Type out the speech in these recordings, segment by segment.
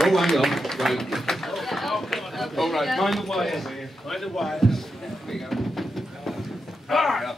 Oh, hang on. Right. All right, mind the wires here. Mind the wires. There we go. Ah!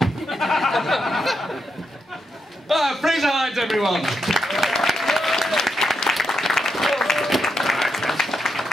ah, Fraser Hines, everyone.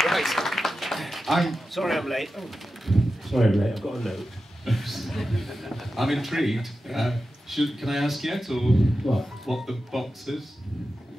Right. I'm Sorry I'm late. Sorry I'm late, I've got a note. I'm intrigued. Uh, should, can I ask yet, or What? what the box is?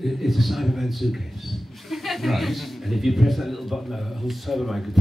It- It's a Cyberman suitcase. Right. And if you press that little button, a whole Cyberman could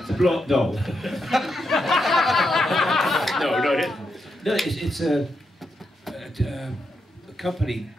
It's a up doll. no, no, it, no, it's, it's a, a, a company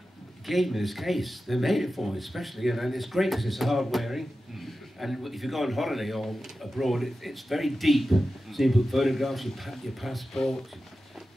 gave me this case. They made it for me, especially, and, and it's great because it's hard wearing. Hmm. And if you go on holiday or abroad, it, it's very deep. So you put photographs, your, pa- your passport,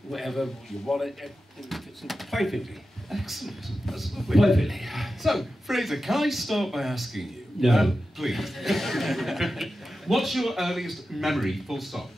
whatever, your wallet, it, it fits in perfectly. Excellent. That's lovely. Perfectly. So, Fraser, can I start by asking you? No. Um, please. What's your earliest memory, full stop?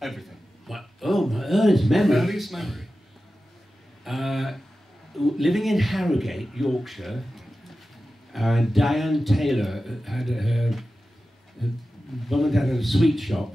Everything. My, oh, my earliest memory. Earliest memory. Uh, living in Harrogate, Yorkshire, and Diane Taylor had her, her mum and dad had a sweet shop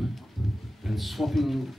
and swapping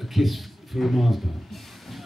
a kiss for a Mars bar.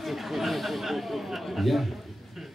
yeah,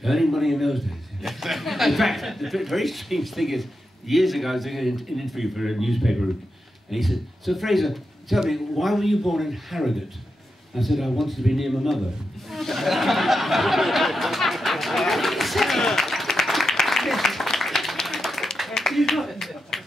earning money in those days. In fact, the very strange thing is, years ago I was doing an, an interview for a newspaper, and he said, "So Fraser, tell me, why were you born in Harrogate?" I said, "I wanted to be near my mother."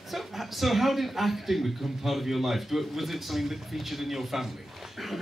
So, so how did acting become part of your life? Was it something that featured in your family?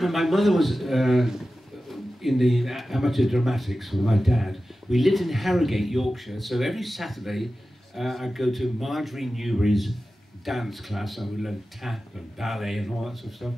My mother was uh, in the amateur dramatics with my dad. We lived in Harrogate, Yorkshire, so every Saturday uh, I'd go to Marjorie Newbury's dance class. I would learn tap and ballet and all that sort of stuff.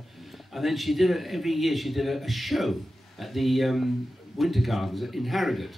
And then she did a, every year she did a, a show at the um, Winter Gardens in Harrogate.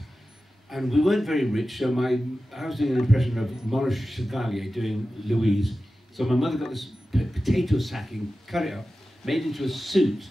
And we weren't very rich, so my I was doing an impression of Maurice Chevalier doing Louise. So my mother got this potato sacking, cut it up, made it into a suit,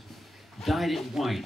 dyed it white,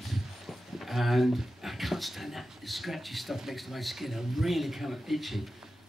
and I can't stand that scratchy stuff next to my skin. I'm really kind of itchy.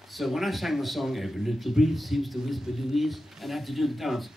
So when I sang the song "Every Little Breeze Seems to Whisper Louise," and I had to do the dance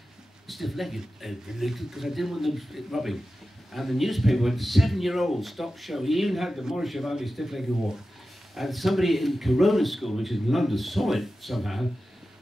stiff-legged, every little, because I didn't want them rubbing. And the newspaper went, seven-year-old, stop show. He even had the Maurice Chevalier stiff-legged walk. And somebody in Corona School, which is in London, saw it somehow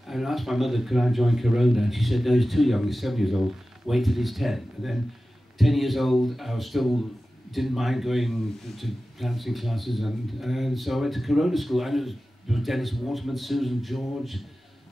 and asked my mother, could I join Corona? And she said, no, he's too young, he's seven years old, wait till he's 10. And then 10 years old, I was still, didn't mind going to dancing classes. And, and so I went to Corona School. I it was, there was Dennis Waterman, Susan George,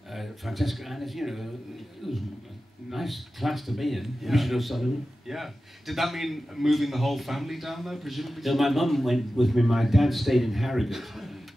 uh, Francesca Annis, you know, it was a nice class to be in. Yeah. Richard O'Sullivan. Yeah. Did that mean moving the whole family down there, presumably? No, my mum went with me. My dad stayed in Harrogate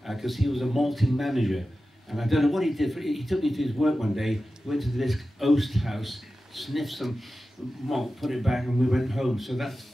because he was a malting manager. And I don't know what he did. For, he took me to his work one day, went to this Oast house, sniffed some malt, put it back, and we went home. So that's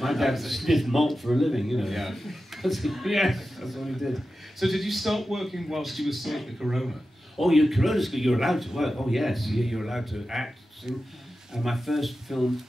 my dad sniffed malt for a living, you know. Yeah. That's, yeah, that's what he did. So did you start working whilst you were still at the Corona? Oh, you're Corona School, you're allowed to work. Oh, yes, mm. you- you're allowed to act, sing. And my first film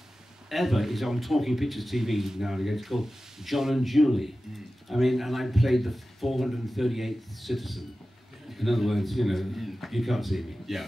ever is on Talking Pictures TV now and again. It's called John and Julie. Mm. I mean, and I played the 438th citizen. In other words, you know, mm. you can't see me. Yeah.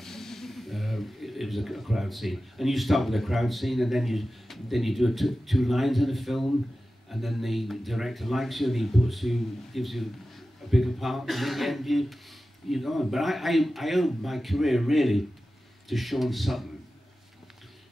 Uh, it, it was a, a crowd scene, and you start with a crowd scene, and then you then you do a two, two lines in a film, and then the director likes you, and he puts you, gives you a bigger part, and in the end you you go on. But I I, I owed my career really to Shaun Sutton,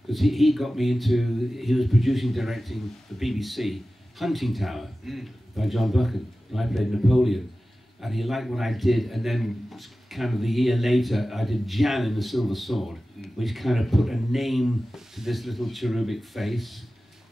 because he, he got me into he was producing directing the BBC Huntingtower Mm. by John Buchan, and I played Napoleon. And he liked what I did, and then kind of the year later, I did Jan in the Silver Sword, Mm. which kind of put a name to this little cherubic face.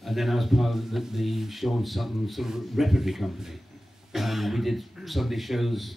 And then I was part of the, the Shaun Sutton sort of repertory company. And we did Sunday shows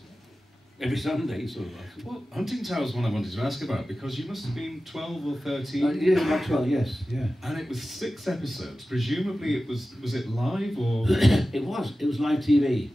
every Sunday, sort of. Well, Huntingtower is one I wanted to ask about because you must have been 12 or 13. Uh, yeah, about 12, yes, yeah. And it was six episodes. Presumably, it was was it live or? It was. It was live TV.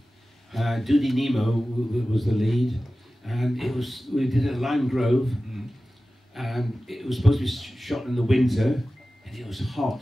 Uh, Doody Nemo was the lead, and it was. We did it at Lime Grove, Mm. and it was supposed to be shot in the winter, and it was hot,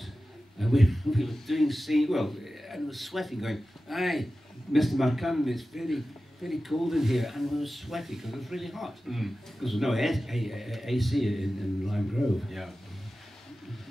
and we, we were doing scene. Well, and was sweating, going, "Hey, Mr. McCunn, it's very very cold in here, and we were sweaty because it was really hot. Mm. Because there was no A- A- A- AC in, in Lime Grove. Yeah.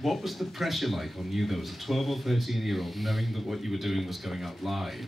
What was the pressure like on you though, as a 12 or 13 year old, knowing that what you were doing was going out live?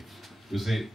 Was it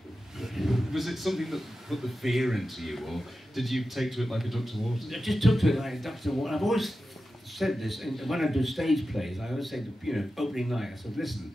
was it something that put the fear into you, or did you take to it like a duck to water? I just took to it like a Dr. Wa- I've always said this, and when I do stage plays, I always say, to, you know, opening night, I said, listen,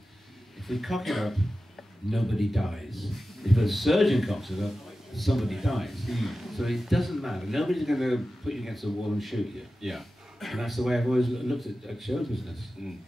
if we cock it up, nobody dies. If a surgeon cocks it up, somebody dies. Mm. So it doesn't matter. Nobody's going to put you against a wall and shoot you. Yeah. And that's the way I've always looked at, at show business. Mm.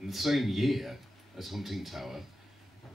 And the same year as Huntingtower,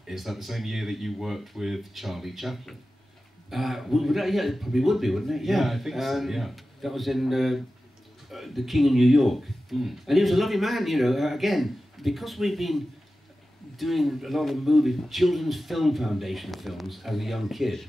is that the same year that you worked with Charlie Chaplin? Uh, would, would I, yeah, it probably would be, wouldn't it? Yeah, I think so, Um, yeah. That was in uh, uh, The King of New York. Mm. And he was a lovely man, you know. Uh, again, because we've been doing a lot of movie, Children's Film Foundation films as a young kid,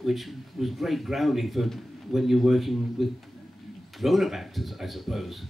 which was great grounding for when you're working with grown-up actors, I suppose.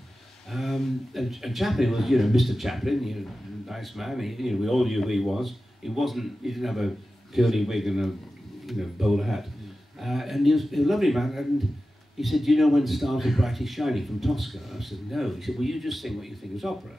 Um, and, and Chaplin was, you know, Mr. Chaplin, you know, nice man. He, you know, we all knew who he was. He wasn't. He didn't have a curly wig and a, you know, bowler hat. Uh, and he was a lovely man. And he said, "Do you know when stars are brightly shining from Tosca?" I said, "No." He said, "Well, you just sing what you think is opera."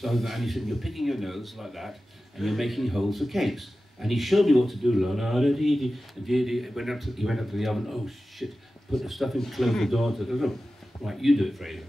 So and he said, "You're picking your nose like that, and you're making holes for cakes." And he showed me what to do. La la da dee dee. And dee dee. Went up to, he went up to the oven. Oh shit! Put the stuff in. Close the door. Da, da, da. Right, you do it, Fraser.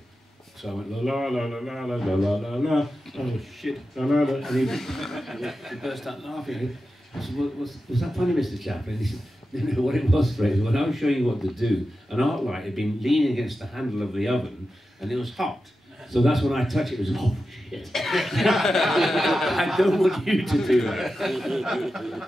So I went la la la la la la la la la la. Oh shit! La la la. And he, he burst out laughing. I said, well, was, was that funny, Mr. Chaplin? He said, no, no, what it was, Fraser, when I was showing you what to do, an art light had been leaning against the handle of the oven, and it was hot. So that's when I touched it, it was, oh shit. I don't want you to do that.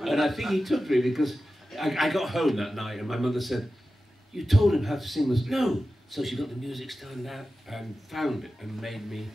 and I think he took me because I, I got home that night and my mother said, you told him how to sing this. No. So she got the music stand out and found it and made me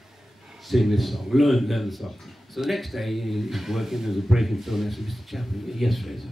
sing this song, learn, learn the song. So the next day he's working, there was a break in film, and I said, Mr. Chaplin, yes, Fraser.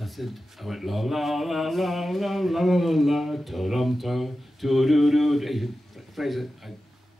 I said, I went la la la la la la la la la ta dum ta do do do. Fraser, I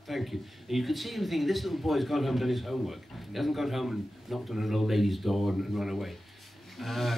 thank you. And you could see him thinking, this little boy's gone home and done his homework. He hasn't gone home and knocked on an old lady's door and, and run away. Uh,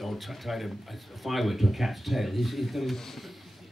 or or tied a, firework to a cat's tail. He's, he's done,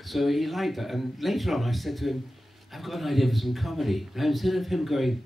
so he liked that. And later on, I said to him, I've got an idea for some comedy. Now, instead of him going,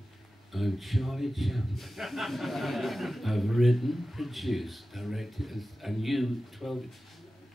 I'm Charlie Chaplin. I've written, produced, directed, and, and you, 12,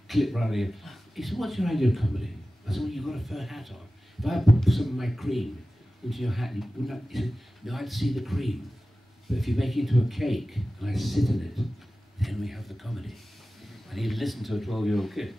clip right in. He said, what's your idea of comedy? I said, well, you've got a fur hat on. If I put some of my cream into your hat, you wouldn't have, he said, no, I'd see the cream. But if you make it into a cake and I sit in it, then we have the comedy. And he listened to a 12-year-old kid.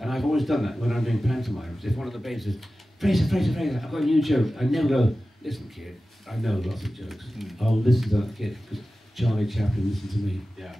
And I've always done that when I'm doing pantomimes. If one of the babes says, Fraser, Fraser, Fraser, I've got a new joke, I never go, listen, kid, I know lots of jokes. Mm. I'll listen to that kid because Charlie Chaplin listened to me. Yeah.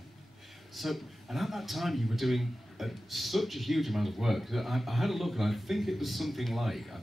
So, and at that time you were doing uh, such a huge amount of work. I, I had a look and I think it was something like, uh,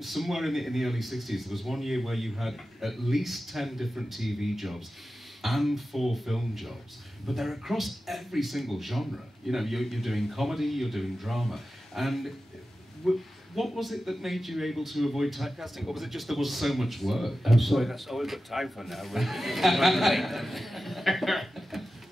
somewhere in the, in the early 60s, there was one year where you had at least 10 different TV jobs and four film jobs. But they're across every single genre. You know, you're, you're doing comedy, you're doing drama. And w- what was it that made you able to avoid typecasting? Or was it just there was so much work? I'm sorry, that's all we've got time for now.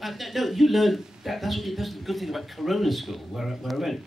uh, no, you learn that. That's what. You, that's the good thing about Corona School, where I, where I went.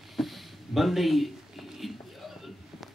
Monday, uh,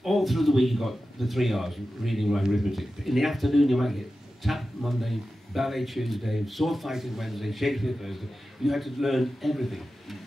all through the week, you got the three R's: reading, writing, arithmetic. In the afternoon, you might get tap Monday, ballet Tuesday, sword fighting Wednesday, Shakespeare Thursday. You had to learn everything.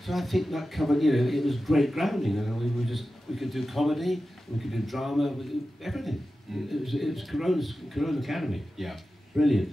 So I think that covered. You know, it was great grounding, and we were just we could do comedy, we could do drama, we, everything. Mm. It was it was Corona's Corona Academy. Yeah. Brilliant.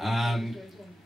And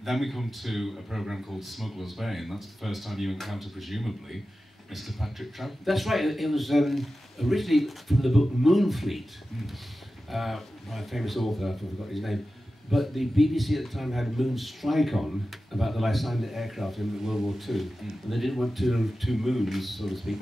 then we come to a program called Smuggler's Bay, and that's the first time you encounter, presumably, Mr. Patrick Troughton. That's right. It it was um, originally from the book Moonfleet. Mm. Uh, my famous author, I forgot his name. But the BBC at the time had Moon Strike on about the Lysander aircraft in World War II, Mm. and they didn't want two two moons, so to speak,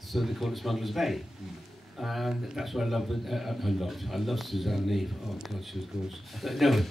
so they called it Smuggler's Bay. Mm. And that's what I love with- Uh, I loved. I loved Suzanne Neve. Oh God, she was gorgeous. Uh, no,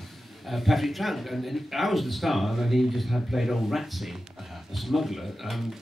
uh, Patrick Troughton, and, and I was the star, and he just had played old Ratsey. Uh-huh. a smuggler, and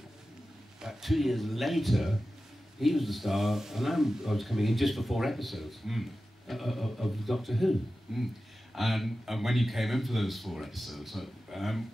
about two years later, he was the star, and I'm, I was coming in just for four episodes Mm. uh, of, of Doctor Who. Mm. And, and when you came in for those four episodes, um,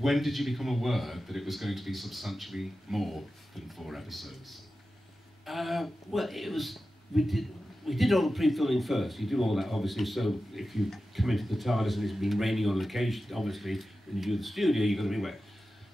when did you become aware that it was going to be substantially more than four episodes? Uh, well, it was we did we did all the pre-filming first. You do all that obviously. So if you come into the TARDIS and it's been raining on location, obviously when you do the studio, you're going to be wet.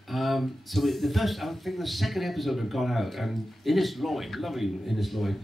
Um, so the first, I think the second episode had gone out, and Innes Lloyd, lovely Innes Lloyd,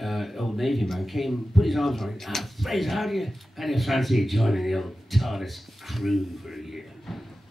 uh, old Navy man, came, put his arms around me. Ah, Fraser, how do you, how do you fancy joining the old TARDIS crew for a year?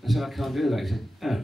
I said, I can't do that. He said, oh.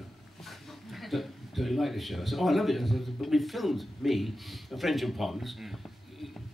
Don't, don't you like the show? I said, oh, I love it. I said, but we filmed me, a Frensham Ponds,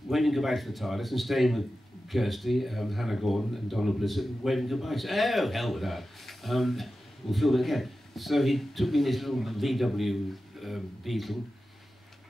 waving goodbye to the TARDIS and staying with Kirsty, um, Hannah Gordon, and Donald Blissett, and waving goodbye. I said, oh, hell with that. Um, we'll film it again. So he took me in this little VW um, Beetle.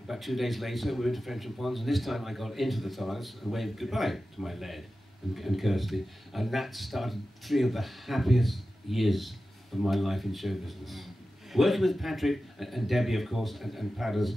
About two days later, we went to Frensham Ponds, and this time I got into the TARDIS and waved goodbye to my lad and, and Kirsty. And that started three of the happiest years of my life in show business. Working with Patrick and, and Debbie, of course, and, and Padders,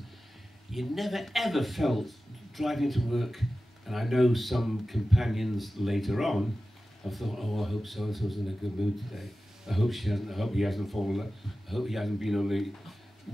you never ever felt driving to work, and I know some companions later on have thought, oh, I hope so-and-so's in a good mood today. I hope she hasn't, I hope he hasn't fallen, I hope he hasn't been only...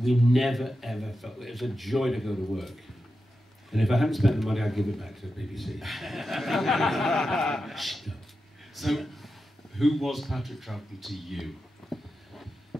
We never ever felt, it was a joy to go to work. And if I hadn't spent the money, I'd give it back to the BBC. No. So, who was Patrick Troughton to you?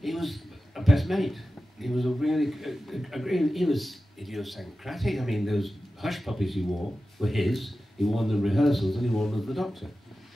He was a best mate. He was a really, a, a, a, he was idiosyncratic. I mean, those hush puppies he wore were his. He wore them in rehearsals and he wore them as the doctor.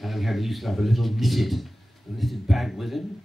And he, had, he used to have a little knitted, a knitted bag with him.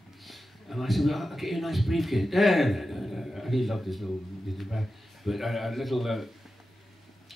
And I said, well, I'll get you a nice briefcase. No, no, no, no. And he loved his little knitted bag. But a, a little uh,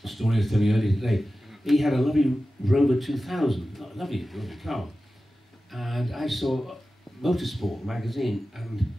story I was telling you earlier today. He had a lovely Rover 2000, a lovely, lovely car. And I saw Motorsport magazine, and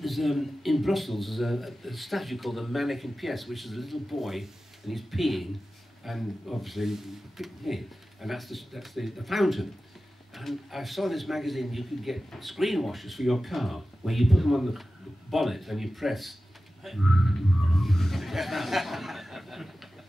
there's um, in Brussels there's a, a statue called the Manneken Pis, which is a little boy, and he's peeing, and obviously, and that's the, that's the, the fountain. And I saw this magazine you could get screen washers for your car, where you put them on the bonnet and you press.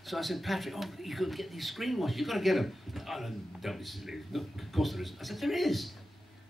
So I said, Patrick, oh, you could get these screen washers. You've got to get them. Oh, don't be silly. No, of course there is. I said, there is.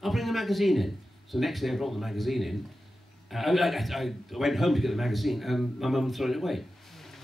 I'll bring the magazine in. So next day I brought the magazine in. Uh, I, I, I went home to get the magazine and my mum threw it away.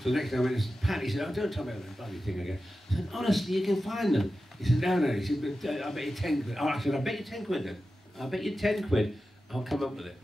So the next day I went and Pat, he said, oh, don't tell me about that bloody thing again. I said, honestly, you can find them. He said, no, no. He said, but, uh, I'll bet you 10 quid. Oh, I said, I'll bet you 10 quid then. I'll bet you 10 quid. I'll come up with it.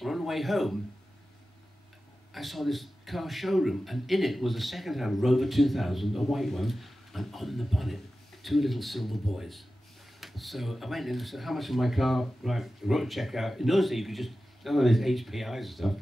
And on the way home, I saw this car showroom, and in it was a second-hand Rover 2000, a white one, and on the bonnet, two little silver boys. So I went in and said, how much is my car? Right, I wrote a check out. In those days, you could just, none of these HPIs and stuff.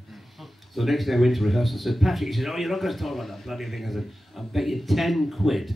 So the next day I went to rehearsal and said, Patrick, he said, oh, you're not going to talk about that bloody thing. I said, I'll bet you 10 quid.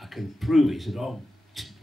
I can prove it. He said, oh,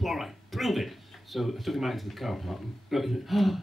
all right, prove it. So I took him out into the car park. and he went, oh,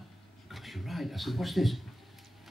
gosh, you're right. I said, what's this?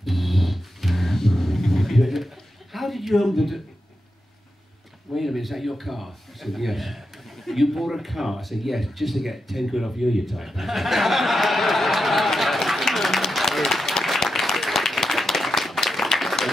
Went, How did you own the... Wait a minute, is that your car? I said, yes. You bought a car? I said, yes, just to get 10 quid off you, you type.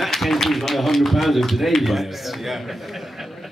That 10 quid is like 100 pounds of today's money. Yeah.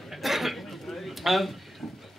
um,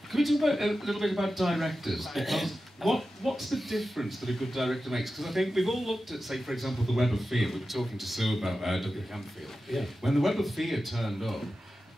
can we talk about, a little bit about directors? Because what, what's the difference that a good director makes? Because I think we've all looked at, say, for example, The Web of Fear. We were talking to Sue about uh, Douglas Camfield. Yeah. When The Web of Fear turned up,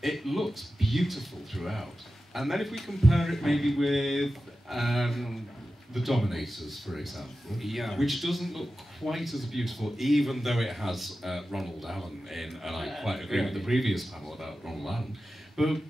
it looked beautiful throughout. And then if we compare it maybe with um, The Dominators, for example, Yeah. which doesn't look quite as beautiful, even though it has uh, Ronald Allen in, and I quite agree with the previous panel about Ronald Allen. But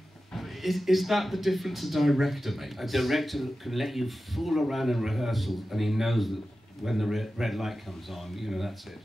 is, is that the difference a director makes? A director can let you fool around in rehearsal, and he knows that when the red, red light comes on, you know that's it.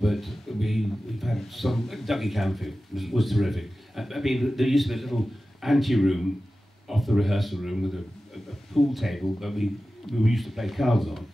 But we we've had some. Dougie Camfield was, was terrific. I, I mean, there used to be a little ante room off the rehearsal room with a, a, a pool table that we we used to play cards on,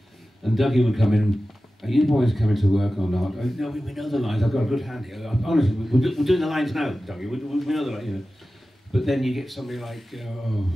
and Dougie would come in. Are you boys coming to work or not? "Oh, no, we, we know the lines. I've got a good hand here. Honestly, we- we're, do, we're doing the lines now, Dougie. We, we, we know the lines, you know. But then you get somebody like, uh, oh,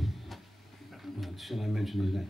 shall I mention his name?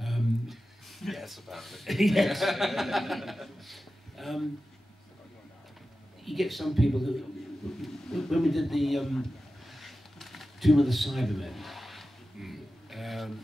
Um, Yes, about it. yes. um, you get some people who, when we did the um, Tomb of the Cybermen, um,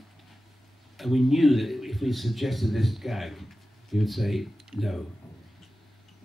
and we knew that if we suggested this gag, he would say, No.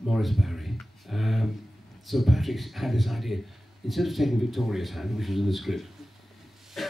Morris Barry. Um, so Patrick had this idea. Instead of taking Victoria's hand, which was in the script,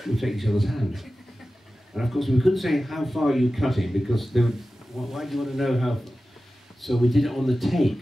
we take each other's hand. And of course, we couldn't say how far you cut him because they would, why, why do you want to know how? So we did it on the take.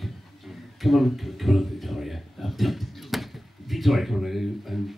Come on, come, come on, Victoria. Uh, Victoria, come on, and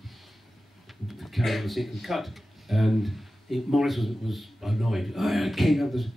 carry on the scene and cut. And Morris was, was annoyed. Oh, I came up this,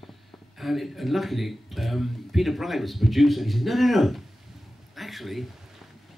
and, it, and luckily um, Peter Bryant was the producer. And he said, No, no, no. Actually,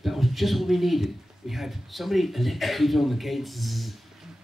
that was just what we needed. We had somebody electrocuted on the gates.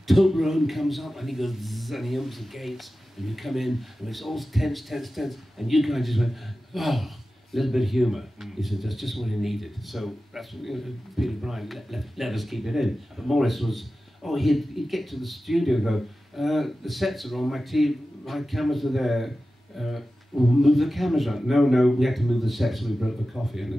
Toberman comes up and he goes zzz, and he opens the gates and you come in and it's all tense, tense, tense. And you guys just went, oh, a little bit of humour. He said, that's just what he needed. So that's what you know, Peter Bryant let, let, let us keep it in. But Morris was, oh, he'd, he'd get to the studio and go, uh, the sets are on, my, TV, my cameras are there. Uh, we'll move the cameras on. No, no, we had to move the sets so we broke the coffee. And the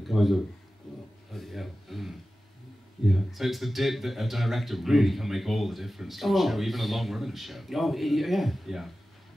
guys are, oh, bloody hell. Mm. Yeah. So it's the, di- that a director really can make all the difference to Oh. a show, even a long running show. Oh, yeah. Yeah.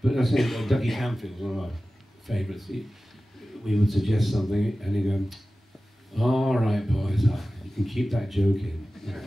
But I say, uh, Dougie was one of our favourites. We would suggest something, and he'd go, "All right, boys, you can keep that joke in."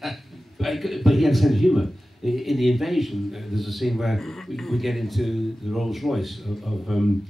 but, he but he had a sense of humour. In the invasion, uh, there's a scene where we, we get into the Rolls Royce of, of um,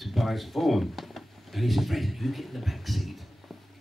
Tobias Vaughan, and he said, "Fred, you get in the back seat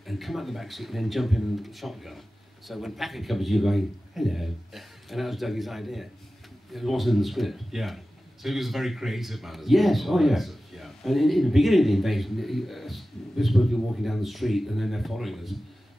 and come out the back seat and then jump in the shotgun." So when Packer comes, you're going, "Hello," and that was Dougie's idea. It wasn't in the script. Yeah. So he was a very creative man as Yes, well. oh, yeah. So, yeah. And in, in the beginning of the invasion, uh, we're supposed to be walking down the street and then they're following us.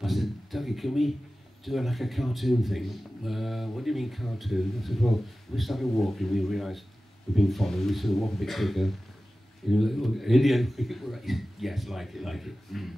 I said, Dougie, can we do a, like a cartoon thing? Uh, what do you mean cartoon? I said, well, we started walking, we realised we've been followed, we sort of walk a bit quicker. And in the end, we yes, like it, like it. Mm.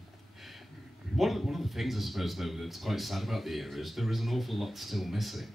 One of, the, one of the things, I suppose, though, that's quite sad about the era is there is an awful lot still missing.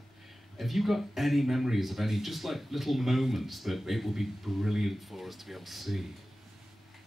Have you got any memories of any, just like little moments that it would be brilliant for us to be able to see?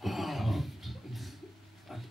Oh.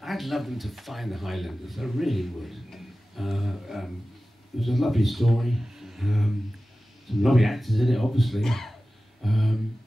I'd love them to find the Highlanders, I really would. Uh, um, it was a lovely story. Um, some lovely actors in it, obviously. Um,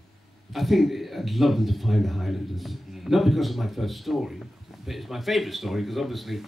I think I'd love them to find the Highlanders. Mm. Not because of my first story, but it's my favourite story because obviously,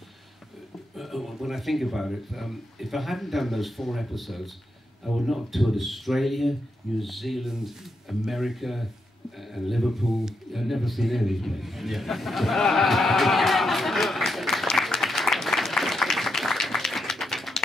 uh, uh, when I think about it, um, if I hadn't done those four episodes, I would not have toured Australia, New Zealand, America, uh, and Liverpool. I've never seen any of these places. Yeah.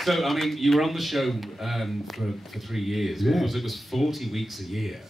so, I mean, you were on the show um, for, for three years. Yeah. Because it was 40 weeks a year.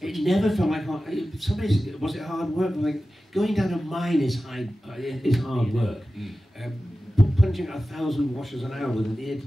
It never felt like hard. it- Somebody said, was it hard work? Like going down a mine is hard. Uh, is hard work. Mm. Um, punching a thousand washers an hour with an ear,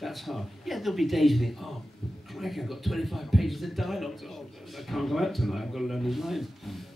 that's hard. Yeah, there'll be days you think, oh, crikey, I've got 25 pages of dialogue. Oh, I can't go out tonight. I've got to learn these lines.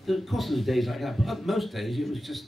There- Of course, there's days like that, but uh, most days it was just.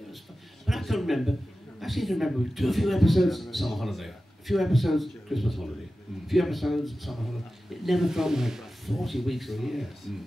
It was fun. But I can remember. I seem to remember we do a few episodes summer holiday, a few episodes Christmas holiday, a few episodes summer holiday. It never felt like 40 weeks a year. Mm.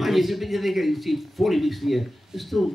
I mean, but you think you see 40 weeks a year, there's still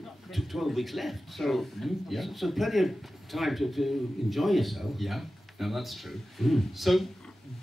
12 weeks left. So, Mm, yeah. so, so plenty of time to, to enjoy yourself. Yeah, no, that's true. Mm. So,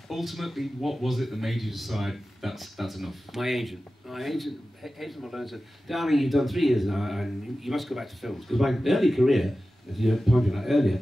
ultimately, what was it that made you decide that's that's enough? My agent, my agent, Hazel Malone said, darling, you've done three years now and you must go back to films. Because my early career, as you pointed out earlier,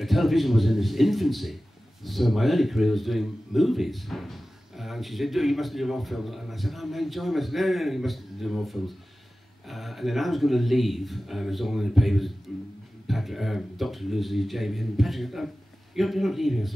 i- television was in its infancy. So my early career was doing movies. And she said, "Do you must do more films." And I said, "I'm enjoying myself." No, no, no, you must do more films. Uh, and then I was going to leave, and it was all in the papers. Patrick, um, Doctor Lucy, Jamie, and Patrick, uh, you're, you're not leaving us.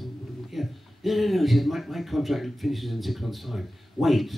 Yeah. No, no, no. He said, my, my contract finishes in six months' time. Wait,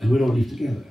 and we'll all leave together.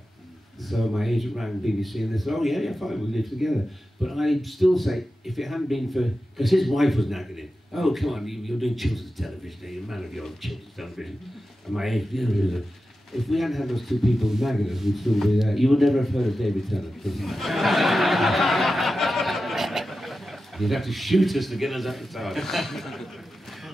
So my agent rang BBC and they said, oh, yeah, yeah, fine, we'll live together. But I still say, if it hadn't been for, because his wife was nagging him, oh, come on, you, you're doing children's television, you're a man of your own children's television. And my agent, yeah, yeah. if we hadn't had those two people nagging us, we'd still be there. You would never have heard of David Tennant. You'd have to shoot us to get us out the time.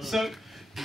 So,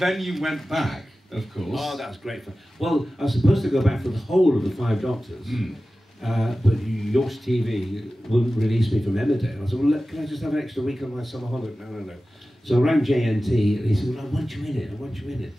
then you went back, of course. Oh, that's great fun. Well, I was supposed to go back for the whole of the Five Doctors, Mm. uh, but York's TV wouldn't release me from Emmerdale. I said, well, look, can I just have an extra week on my summer holiday? No, no, no. So I rang JNT, and he said, well, I want you in it. I want you in it.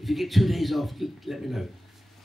If you get two days off, let me know.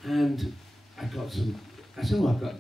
And I got some. I said, oh, I've got.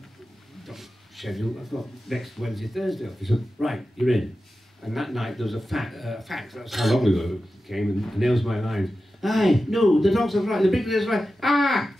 schedule. I've got next Wednesday, Thursday off. He said, right, you're in. And that night there was a fact, uh, fact, that's how long ago it came, and nails my lines. Aye, no, the dogs are right, the big is right. Ah!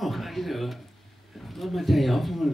oh, you know, on my day off, I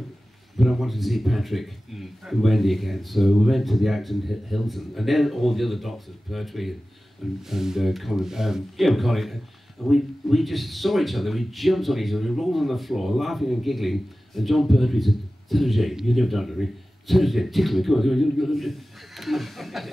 but I wanted to see Patrick Mm. and Wendy again. So we went to the Acton Hilton, and then all the other doctors, Pertwee and, and, and uh, Colin, um, yeah, Colin, and we, we just saw each other, we jumped on each other, we rolled on the floor, laughing and giggling, and Jon Pertwee said, Senator Jane, you never done it, me. Jane, tickle me, come on,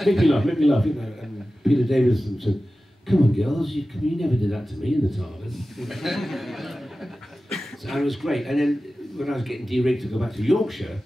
make me laugh, make me laugh. And Peter Davison said, come on, girls, you, come, you never did that to me in the TARDIS. so, it was great. And then when I was getting de-rigged to go back to Yorkshire,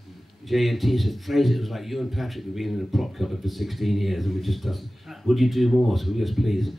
JNT said, Fraser, it was like you and Patrick have been in a prop cupboard for 16 years and we just doesn't. Would you do more? So yes, please.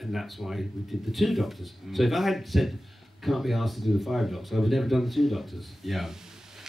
And that's why we did the two doctors. So if I had said, can't be asked to do the five doctors, I would have never done the two doctors. Yeah.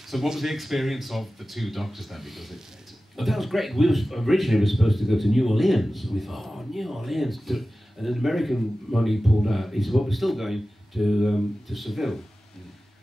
So what was the experience of the two doctors then? Because it, it But that was great. We was originally we were supposed to go to New Orleans, and we thought, oh, New Orleans. To, and then American money pulled out. He said, well, we're still going to um, to Seville,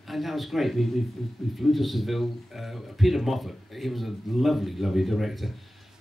and that was great. We, we, we- we flew to Seville. Uh, Peter Moffatt, he was a lovely, lovely director,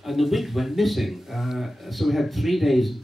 and the wig went missing. Uh, so we had three days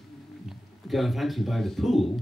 gallivanting by the pool,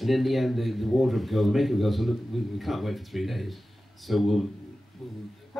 and in the end, the, the wardrobe girl, the makeup girl said, look, we, we can't wait for three days, so we'll.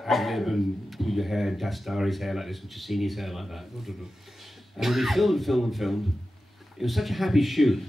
And do your hair, Dastari's hair like this, and Cassini's hair like that. And we filmed, filmed, filmed. It was such a happy shoot.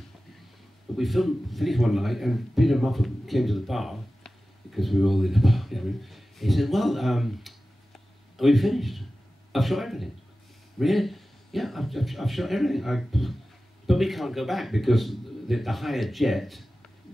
But we filmed, finished one night, and Peter Moffatt came to the bar, because we were all in the bar. You know, he said, well, um, are we finished? I've shot everything. Really? Yeah, I've, I've, I've shot everything. I, but we can't go back because the, the hired jet,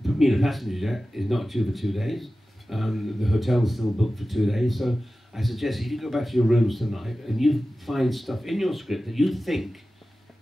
put me the passenger jet, is not due for two days. Um, the hotel's still booked for two days. So I suggest if you go back to your rooms tonight and you find stuff in your script that you think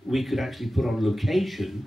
we could actually put on location,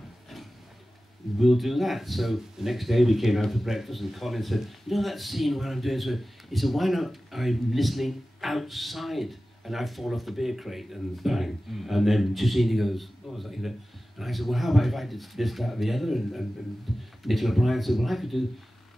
we'll do that. So the next day we came out for breakfast and Colin said, you know that scene where I'm doing so, he said, why not I'm listening outside and I fall off the beer crate and bang. Mm. And then Giussini goes, what was that, you know? And I said, well, how about if I did this, that, and the other? And, and, and Nicola Bryant said, well, I could do.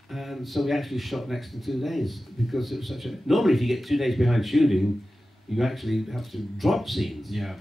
And so we actually shot next in two days because it was such a. Normally, if you get two days behind shooting, you actually have to drop scenes. yeah.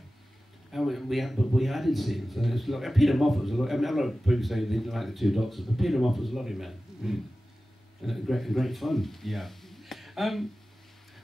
And we, we had- but we added scenes. And it's like, Peter Moffatt was a lot. I mean, a lot of people say they didn't like the two doctors, but Peter Moffatt was a lovely man. Mm. And great, great fun. Yeah. Um,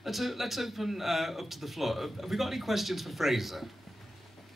let's let's open uh, up to the floor. Have we got any questions for Fraser?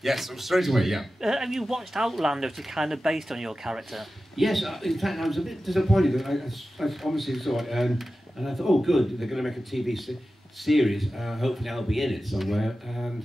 Yes, straight away. Yeah. Uh, have you watched Outlander, which is kind of based on your character? Yes, uh, in fact, I was a bit disappointed. that I, I, I obviously saw it, and, and I thought, oh, good, they're going to make a TV se- series. Uh, hopefully, I'll be in it somewhere. And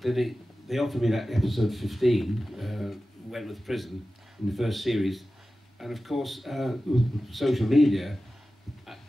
then they, they offered me that episode 15, uh, Wentworth Prison, in the first series. And of course, uh, with social media,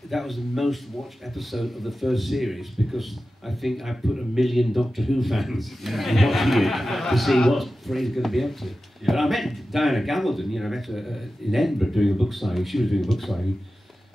that was the most watched episode of the first series because I think I put a million Doctor Who fans watching it to see what Frey's going to be up to. But I met Diana Gabaldon, you know, I met her uh, in Edinburgh doing a book signing. She was doing a book signing.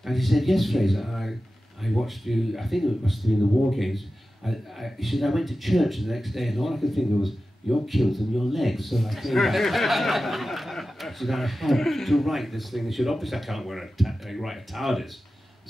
And she said, Yes, Fraser, I, I watched you, I think it must have been the War Games. I, I, she said, I went to church the next day and all I could think of was your kilt and your legs. So I came back. said, I had to write this thing. She said, Obviously, I can't wear a ta- uh, write a TARDIS.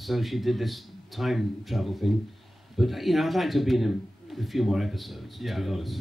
So she did this time travel thing. But, uh, you know, I'd like to have been in a, few more episodes, Yeah. to be honest.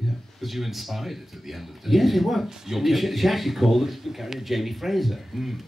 Yeah. Because you inspired it at the end of the day. Yes, it was. She, she actually called the character Jamie Fraser. Mm.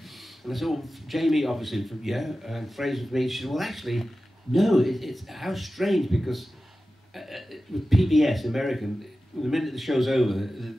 And I said, well, Jamie, obviously, from, yeah, and Fraser for me. She said, well, actually, no, it, it's how strange because uh, uh, with PBS, American, the minute the show's over, the, the,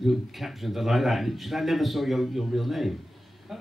the, the captions are like that. And she said, I never saw your, your real name.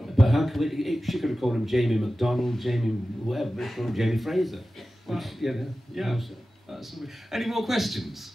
Oh. But how could we, she could have called him Jamie McDonald, Jamie whatever, she Jamie Fraser. Which, Wow. you know, Yeah. That's any more questions?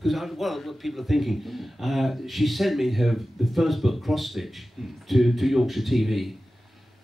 Because well, what people are thinking, uh, she sent me her the first book, Cross Stitch, Hmm. to, to Yorkshire TV,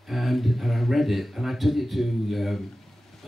and and I read it, and I took it to um,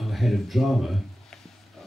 our head of drama.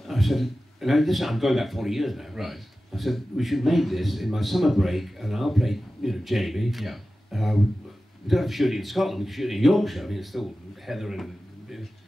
I said, and I, this I'm going back 40 years now. Right. I said we should make this in my summer break, and I'll play, you know, Jamie. Yeah. Um, we don't have to shoot it in Scotland. We can shoot it in Yorkshire. I mean, it's still Heather and.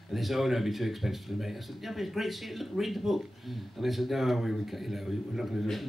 And they said, "Oh no, it'd be too expensive to make." I said, "Yeah, but it's great. See, it. look, read the book." And they said, no, we, we can't, you know, we, we're not going to do it.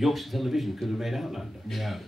Yorkshire Television could have made Outlander. Yeah.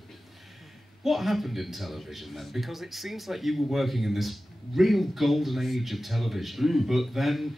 What happened in television then? Because it seems like you were working in this real golden age of television, Mm. but then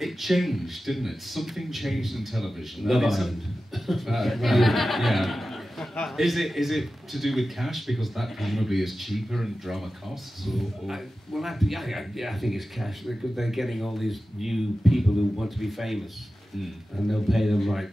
it changed, didn't it? Something changed in television. Love And it's a- Island. Uh, yeah. Is it is it to do with cash because that presumably is cheaper and drama costs? Or, or I, well, I, yeah, I, yeah, I think it's cash because they're getting all these new people who want to be famous, Mm. and they'll pay them like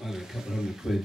I don't know, a couple of hundred quid,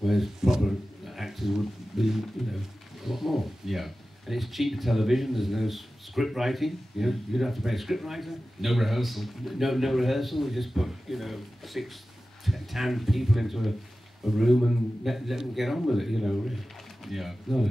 whereas proper actors would be, you know, a lot more. yeah, And it's cheaper television. There's no script writing. You know, you don't have to pay a script writer. no rehearsal. No, no rehearsal. We just put, you know, six, ten people into a, a room and let, let them get on with it. You know, really. Yeah, no,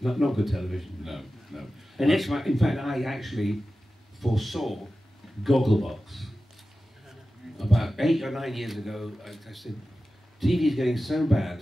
not not good television. no, no. And next, in fact, I actually foresaw Gogglebox about eight or nine years ago. I, I said, TV is getting so bad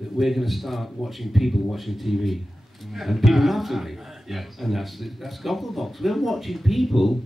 that we're going to start watching people watching TV, mm. and people laughed at me. Yes. And that's that's Gogglebox. We're watching people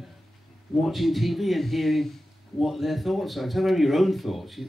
watching TV and hearing what their thoughts are. Tell them your own thoughts. You,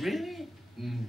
really? Mm.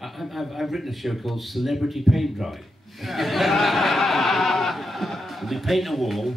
I, I'm- I've, I've written a show called Celebrity Paint Dry. we paint a wall,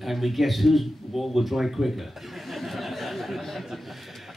and we guess whose wall will dry quicker.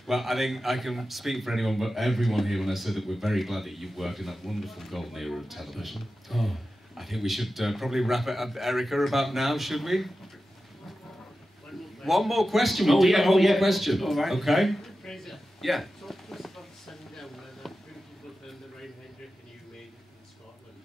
Well, I think I can speak for anyone but everyone here when I say that we're very glad that you've worked in that wonderful golden era of television. Oh. I think we should uh, probably wrap it up, Erica, about now, should we? One more question. Oh, we do yeah, have oh, one yeah. more question. All right. Okay. Fraser, Yeah. talk to us about Sundown, where that beautiful film that Ryan Hendrick and you made in Scotland. Oh, so- Sundown, yes. There's, it was, The, I don't know how many people have seen it. It's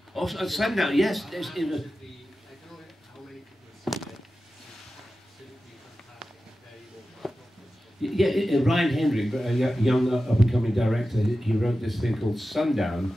absolutely fantastic, and very well thought of. Yeah, uh, Ryan Hendrick, a young uh, up-and-coming director, he wrote this thing called Sundown.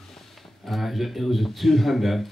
Uh, it was a- it was a two-hander,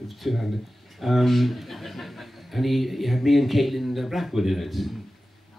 it was two-hander, um, and he, he had me and Caitlin uh, Blackwood in it.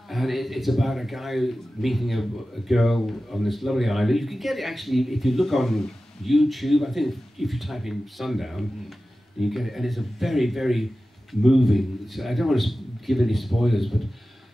And it, it's about a guy meeting a, a girl on this lovely island. You can get it actually if you look on YouTube. I think if you type in Sundown, you get it, and it's a very, very moving. So I don't want to give any spoilers, but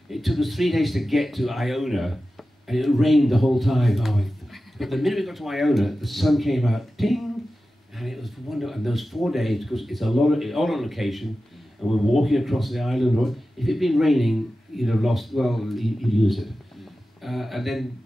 it took us three days to get to Iona, and it rained the whole time. Oh, but the minute we got to Iona, the sun came out, ding, and it was wonderful. And those four days, because it's a lot of, all on location, and we're walking across the island. Or if it'd been raining, you'd have lost. Well, you, you lose it. Uh, and then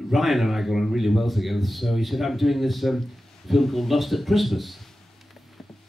Ryan and I got on really well together. So he said, "I'm doing this um, film called Lost at Christmas."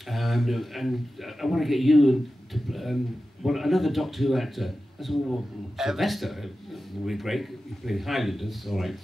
and uh, and I want to get you to um, another Doctor Who actor. I said, well, Sylvester uh, would be great. He played Highlanders, all right.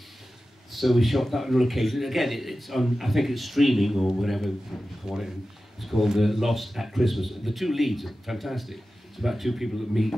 So we shot that on location. Again, it, it's on. I think it's streaming or whatever you call it. It's called uh, Lost at Christmas. The two leads are fantastic. It's about two people that meet.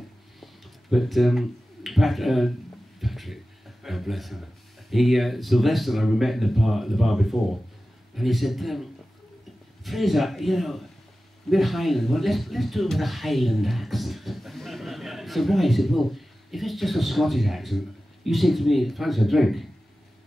But um, Pat, uh, Patrick, oh bless him. He uh, Sylvester and I we met in the bar, the bar before, and he said. Um, Fraser, you know, we're Highland. Well, let's let's do it with a Highland accent. I said, why? He said, well, if it's just a Scottish accent, you say to me, fancy a drink.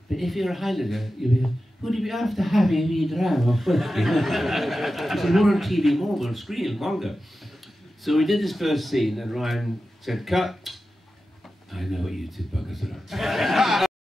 But if you're a Highlander, you'll be, would you be after having a wee dram of whiskey? he said, we're on TV more, we're on screen longer. So we did this first scene, and Ryan said, cut. I know what you two buggers are.